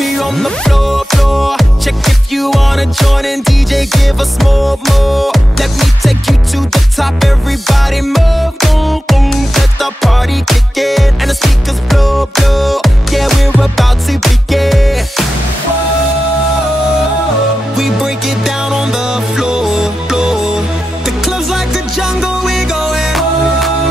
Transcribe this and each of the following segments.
on the floor, floor. Check if you wanna join in, DJ, give us more, more. Let me take you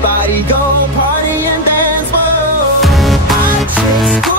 Everybody go party and dance, whoa. I just